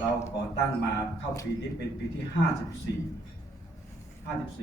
เราก่อตั้งมาเข้าปีนี้เป็นปีที่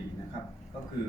54 54 นะครับ ก็คือ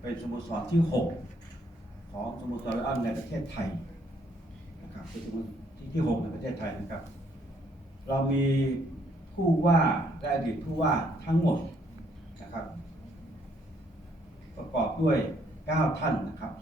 เป็นสโมสรที่ 6 ของสโมสรออนในประเทศไทยนะครับเป็นสโมสรที่ที่ 6 ในประเทศไทยนะครับ เรามีผู้ว่าและอดีตผู้ว่าทั้งหมดนะครับ ประกอบด้วย 9 ท่านนะครับ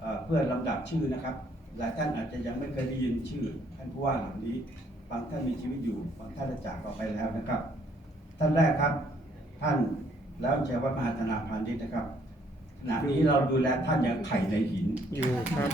เเพื่อลำดับชื่อนะครับ หลายท่านอาจจะยังไม่เคยได้ยินชื่อท่านผู้ว่าเหล่านี้างท่านมีชีวิตอยู่บางท่านได้จากเราไปแล้วนะครับ ท่านแรกครับ ท่านแล้วเชยวัฒน์มหาธนาพาณิชย์นะครับขณะนี้เราดูแลท่านอย่างไข่ในหิน อยู่ครับ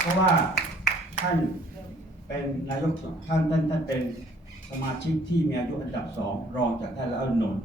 เพราะว่าท่านเป็นนายกท่านท่านท่านเป็นสมาชิกที่มีอายุอันดับสองรองจากท่านแล้วอนนท์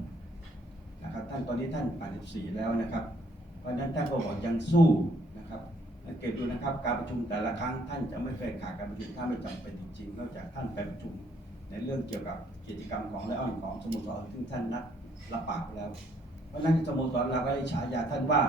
นะครับท่านตอนนี้ท่าน84แล้วนะครับเพราะฉะนั้นท่านก็บอกยังสู้นะครับ สังเกตดูนะครับ การประชุมแต่ละครั้งท่านจะไม่เคยขาดการประชุมถ้าไม่จำเป็นจริงๆนอกจากท่านไปประชุม ในเรื่องเกี่ยวกับกิจกรรมของไลออนของสโมสรซึ่งท่านนัดรับปากแล้วเพราะนั้นสโมสรเราก็ได้ฉายาท่านว่า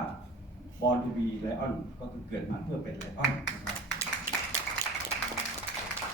บอลดูบีไลออนก็คือเกิดมาเพื่อเป็นไลออนนะครับ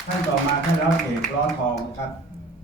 ท่านต่อมาท่านร้อยเอกล้อทองนะครับ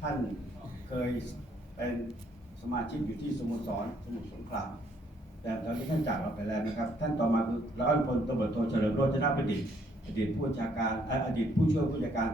ท่านเคยเป็นสมาชิกอยู่ที่สโมสรสมุทรสงคราม แต่ตอนนี้ท่านจากเราไปแล้วนะครับ ท่านต่อมาคือร้อยพลตำรวจโทเฉลิมโรจนประดิษฐ์อดีตผู้ชาการเอ่ออดีตผู้ช่วยผู้จัดการ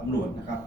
ตำรวจนะครับ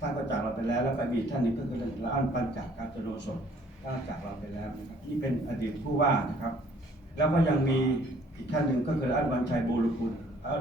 ท่านก็จากเราไปแล้วแล้วก็มีท่านนี้ก็คือละอันปัญจากการจโนสดท่านจากเราไปแล้วนะครับนี่เป็นอดีตผู้ว่านะครับ แล้วก็ยังมีอีกท่านหนึ่งก็คือละอันวันชัยบูรคุณ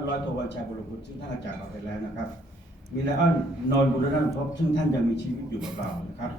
ร้อยโทวันชัยบูรคุณซึ่งท่านจากเราไปแล้วนะครับ มีละอันนนท์บุรณะทบซึ่งท่านยังมีชีวิตอยู่กับเรานะครับ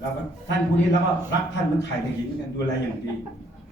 แล้วก็ท่านผู้นี้แล้วก็รักท่านเหมือนไข่ในหินเหมือนกันดูแลอย่างดี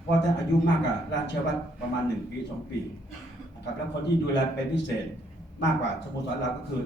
เพราะท่านอายุมากกว่าราชวัตรประมาณหนึ่งปีสองปีนะครับแล้วคนที่ดูแลเป็นพิเศษมากกว่าสโมสรเราก็คือ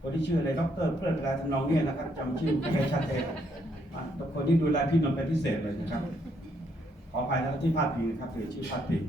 คนที่ชื่ออะไรดรเพื่อนอะไรทำนองเนี้ยนะครับจำชื่อไม่ได้ชัดเจนอะคนที่ดูแลพี่นนท์เป็นพิเศษเลยนะครับ ขออภัยนะครับที่พลาดพิงนะครับคือชื่อพลาดพิง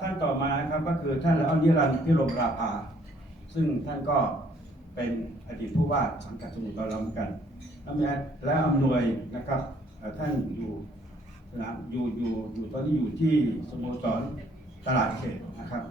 ท่านต่อมานะครับก็คือท่านละอ้อนนิรันดร์พิรมราภาซึ่งท่านก็ เป็นอดีตผู้ว่าสังกัดสมุทรปราการเหมือนกันแล้วและอำนวยนะครับท่านอยู่สนามอยู่อยู่อยู่ตอนนี้อยู่ที่สโมสรตลาดเขตนะครับ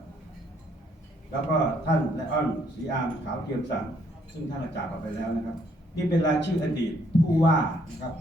แล้วก็ท่านและอ้อนศรีอามขาวเทียมสังซึ่งท่านอาจากเราไปแล้วนะครับ นี่เป็นรายชื่ออดีตผู้ว่านะครับ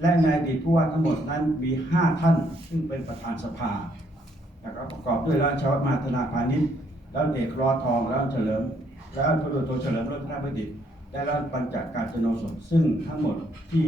และในอดีตผู้ว่าทั้งหมดนั้นมี 5 ท่าน ซึ่งเป็นประธานสภานะครับประกอบด้วยร้านชาวมาธนาพาณิชย์ร้านเอกรอทองร้านเฉลิม ร้านพลตำรวจโทเฉลิมรัตนประดิษฐ์และร้านปัญจการจโนสดซึ่งทั้งหมดที่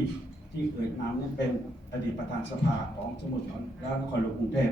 ที่เอ่ยนามนี้เป็นอดีตประธานสภาของสมุทรสาครและนครหลวงกรุงเทพ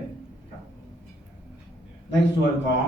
ครับในส่วนของ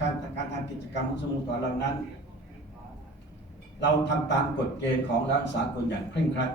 การการทำกิจกรรมของสมุทรเรานั้น เราทำตามกฎเกณฑ์ของรัฐสากลอย่างเคร่งครัด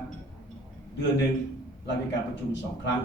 เดือนหนึ่งเรามีการประชุมสองครั้ง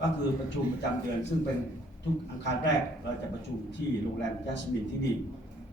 ก็คือประชุมประจำเดือน ซึ่งเป็นทุกอังคารแรกเราจะประชุมที่โรงแรมจัสมินที่นี่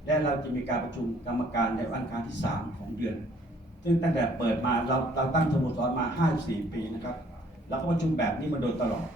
และเราจะมีการประชุมกรรมการในวันอังคารที่ 3 ของเดือน ซึ่งตั้งแต่เปิดมาเราเราตั้งสโมสรมา 54 ปีนะครับเราก็ประชุมแบบนี้มาโดยตลอด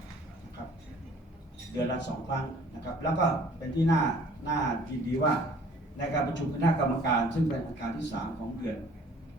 นะครับเดือนละสองครั้งนะครับ แล้วก็เป็นที่น่าน่ายินดีว่าในการประชุมคณะกรรมการ ซึ่งเป็นอังคารที่ 3 ของเดือน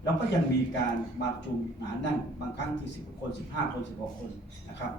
แล้วก็ยังมีการมาประชุมหนาแน่นบางครั้งที่10คน 15 คน 16 คนนะครับ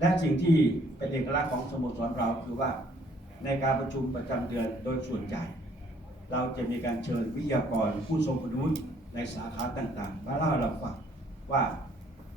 และสิ่งที่เป็นเอกลักษณ์ของสโมสรเราคือว่าในการประชุมประจำเดือนโดยส่วนใหญ่ เราจะมีการเชิญวิทยากรผู้ทรงคุณวุฒิในสาขาต่างๆมาเล่าเราฟังว่า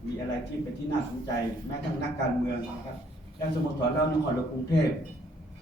มีอะไรที่เป็นที่น่าสนใจ แม้ทั้งนักการเมืองนะครับและสโมสรเรานครหลวงกรุงเทพ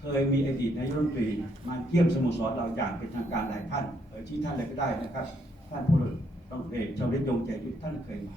เคยมีอดีตนายกรัฐมนตรีมาเยี่ยมสโมสรเราอย่างเป็นทางการหลายท่านเอ่ยที่ท่านเลยก็ได้นะครับ ท่านพลต้องเอกชาวลิตยงใจยุทธท่านเคยมา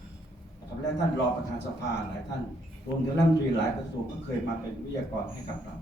ครับและท่านรองประธานสภาหลายท่านรวมถึงรัฐมนตรีหลายกระทรวงก็เคยมาเป็นวิทยากรให้กับเรา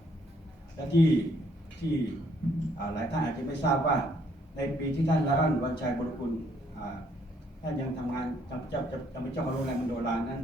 และที่ ที่หลายท่านอาจจะไม่ทราบว่า ในปีที่ท่านละอันวันชัยบุรคุณท่านยังทำงานทำเจ้าทำเป็นเจ้าของโรงแรมมันโดรานนั้น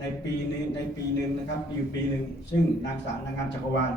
ในปีนี้ในปีหนึ่งนะครับมีอยู่ปีหนึ่งซึ่งนางสาวนางงามจักรวาล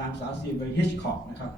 นางสาวซีเบย์ฮิชคอกนะครับ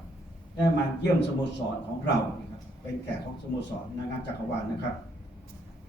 ได้มาเยี่ยมสโมสรของเรานะครับเป็นแขกของสโมสรนางงามจักรวาลนะครับ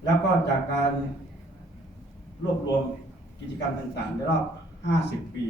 แล้วก็จากการรวบรวมกิจกรรมต่างๆในรอบ 50 ปี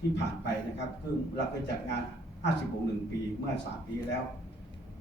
ที่ผ่านไปนะครับซึ่งเราเคยจัดงาน 50บวก1ปีเมื่อ 3 ปีแล้ว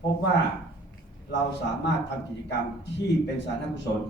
พบว่าเราสามารถทำกิจกรรมที่เป็นสาธารณกุศล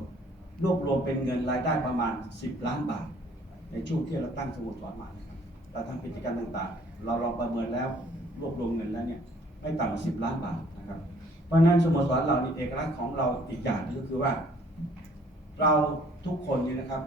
รวบรวมเป็นเงินรายได้ประมาณ 10 ล้านบาท ในช่วงที่เราตั้งสมสรมานะครับเราทำกิจกรรมต่างๆ เราลองประเมินแล้วรวบรวมเงินแล้วเนี่ยไม่ต่ำกว่า 10 ล้านบาทนะครับ เพราะนั้นสโมสรเรามีเอกลักษณ์ของเราอีกอย่างนึงก็คือว่า เราทุกคนนี่นะครับ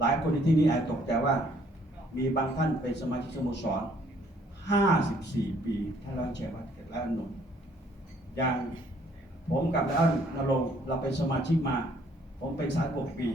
หลายคนในที่นี้อาจตกใจว่า มีบางท่านเป็นสมาชิกสโมสร 54 ปีท่านร้อนเชียร์วัดเกิดและอนนท์อย่างผมกับแล้วนรงเราเป็นสมาชิกมา ผมเป็นสายกปี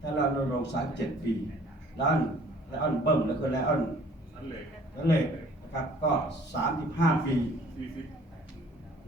ท่านเรานรงสายเจ็ดปีแล้วแล้วอนเบิ้มแล้วก็แล้วอนนั่นเลยแล้วเลยนะครับก็35ปี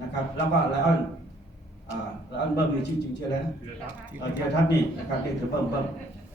นะครับแล้วก็แล้วอนแล้วอนเบิ้มมีชื่อจริงชื่ออะไรนะเดือนครับเอ่อเทียทัศน์นี่นะครับเรียกคือเบิ้มเบิ้ม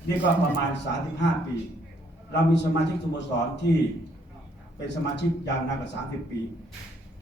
นี่ก็ประมาณ 35 ปี เรามีสมาชิกสโมสรที่ เป็นสมาชิกยาวนานกว่า 30 ปี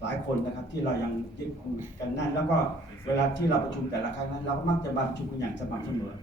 หลายคนนะครับที่เรายังยึดกันแน่น แล้วก็เวลาที่เราประชุมแต่ละครั้งนั้น เราก็มักจะมาประชุมกันอย่างสม่ำเสมอ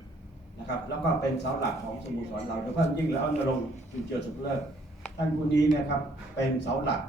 นะครับ แล้วก็เป็นเสาหลักของสโมสรเราโดยเฉพาะยิ่งแล้วนรงค์จุนเจือสุขเลิศท่านผู้นี้นะครับเป็นเสาหลัก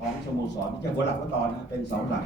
ของสโมสรที่จะหัวหลักหัวตอนนะเป็นเสาหลัก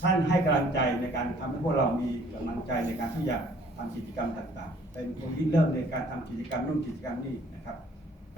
ท่านให้กำลังใจในการทำให้พวกเรามีกำลังใจในการที่จะทำกิจกรรมต่าง ๆ เป็นคนที่เริ่มในการทำกิจกรรมนู่นกิจกรรมนี่นะครับ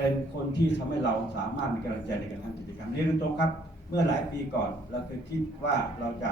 เป็นคนที่ทำให้เราสามารถมีกำลังใจในการทำกิจกรรมเรียนตรงครับ เมื่อหลายปีก่อนเราเคยคิดว่าเราจะ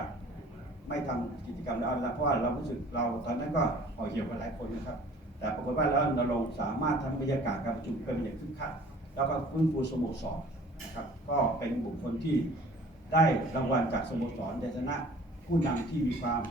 ไม่ทำกิจกรรมแล้วนะเพราะว่าเรารู้สึกเราตอนนั้นก็ห่อเหี่ยวกันหลายคนนะครับ แต่ปรากฏว่าแล้วนรงสามารถทำบรรยากาศการประชุมเป็นอย่างคึกคักแล้วก็ฟื้นฟูสโมสรนะครับ ก็เป็นบุคคลที่ได้รางวัลจากสโมสรในฐานะผู้นำที่มีความ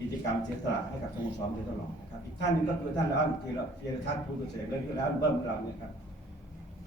กิจกรรมเสียสละให้กับสโมสรโดยตลอดนะครับอีกท่านนึงก็คือท่านแล้วธีรธีรทัศน์ภูเกษตรเรื่องที่แล้วเบิ้มเราเนี่ยครับ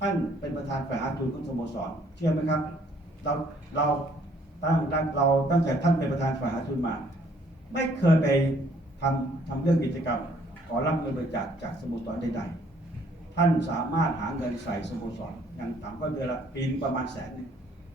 ท่านเป็นประธานฝ่ายอาทุนของสโมสรเชื่อไหมครับ เราเราตั้งเราตั้งแต่ท่านเป็นประธานฝ่ายอาทุนมา ไม่เคยไปทำทำเรื่องกิจกรรม ขอรับเงินบริจาคจากสโมสรใดๆ ท่านสามารถหาเงินใส่สโมสรอย่างต่ำก็เดือนละปีนประมาณแสนนึง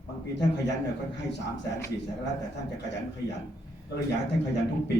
บางปีท่านขยันเนี่ยก็ให้สามแสนสี่แสนแล้วแต่ท่านจะขยันขยันก็เลยอยากให้ท่านขยันทุกปี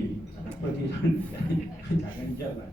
เพื่อที่ท่านจะจ่ายเงินเยอะหน่อย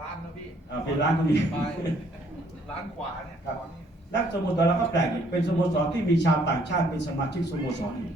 มีเป็นล้านนะพี่อ่าเป็นร้านก็มี ไปล้านกว่าเนี่ยครับ ตอนนี้และสโมสรเราก็แปลกอีกเป็นสโมสรที่มีชาวต่างชาติเป็นสมาชิกสโมสรอีก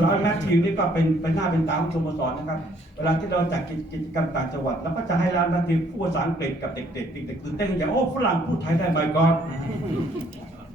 เราแมททีมนี่ก็เป็นเป็นหน้าเป็นตาของสโมสรนะครับ เวลาที่เราจัดกิจกรรมต่างจังหวัดเราก็จะให้ร้านแมททีมพูดภาษาอังกฤษกับเด็กๆเด็กๆตื่นเต้นอย่างโอ้ฝรั่งพูดไทยได้ไหมก่อน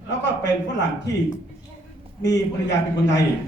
แล้วก็เป็นฝรั่งที่มีภรรยาเป็นคนไทยอีก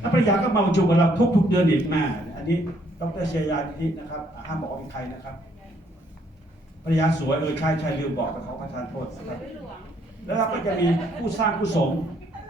แล้วภรรยาก็มาประชุมกับเราทุกๆเดือนอีกมาอันนี้ดรเชียยานิธินะครับห้ามบอกว่าเป็นใครนะครับ ภรรยาสวยเออใช่ใช่ลืมบอกกับเขาประทานโทษนะครับแล้วเราก็จะมีผู้สร้างผู้สงฆ์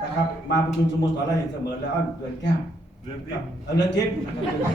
นะครับ มาประชุมสโมสรเราอย่างเสมอแล้วเดือนแก้วเดือนคที่รับเออเรือนทิพย์นะครับ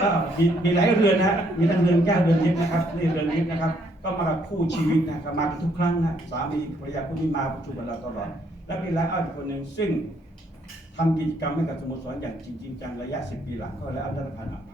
ก็มีมีหลายเรือนนะฮะมีทั้งเรือนแก้วเรือนทิพย์นะครับนี่เรือนทิพย์นะครับ ก็มากับคู่ชีวิตนะครับมากันทุกครั้งนะสามีภรรยาคู่นี้มาประชุมกับเราตลอด และมีหลายอ้อนคนหนึ่งซึ่งทำกิจกรรมให้กับสโมสรอย่างจริงๆจังระยะ 10 ปีหลังก็แล้วอันดับพันธ์อภัย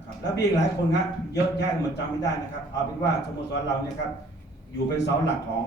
นะครับแล้วมีอีกหลายคนครับเยอะแยะหมดจำไม่ได้นะครับ เอาเป็นว่าสโมสรเราเนี่ยครับอยู่เป็นเสาหลักของ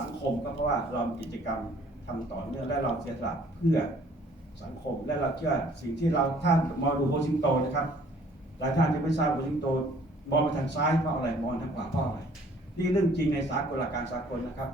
สังคมก็เพราะว่าเรามกิจกรรมทำต่อเนื่องและเราเสียสละเพื่อสังคมและเราเชื่อสิ่งที่เราถ้ามองดูโฮชิงโตนะครับหลายท่านจะไม่ทราบโฮชิงโตมองไปทางซ้ายเพราะอะไรมองทางขวาเพราะอะไรนี่เรื่องจริงในสากลหลักการสากลนะครับ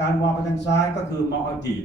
การมองไปทางซ้ายก็คือมองอดีต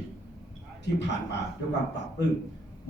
ที่ผ่านมาด้วยความปรับปรื้ม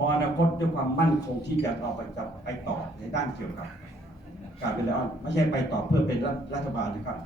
มองอนาคตด้วยความมั่นคงที่จะเราไปจะไปต่อในด้านเกี่ยวกับการเป็นไลออนไม่ใช่ไปต่อเพื่อเป็นรัฐบาลนะครับ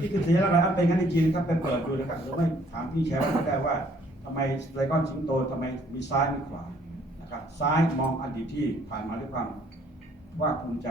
นี่คือสัญลักษณ์ไลออนเป็นงั้นจริงๆนะครับไปเปิดดูนะครับหรือไม่ถามพี่แชร์ก็ได้ว่าทำไมไลออนสิงโตทำไมมีซ้ายมีขวานะครับซ้ายมองอดีตที่ผ่านมาด้วยความว่าภูมิใจ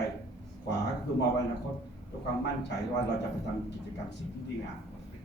ขวาก็คือมองอนาคตด้วยความมั่นใจว่าเราจะไปทำกิจกรรมสิ่งที่ดีงาม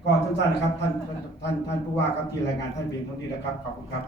ก็สั้นๆนะครับท่านท่านท่านท่านผู้ว่าครับที่รายงานท่านเพียงเท่านี้นะครับขอบคุณครับ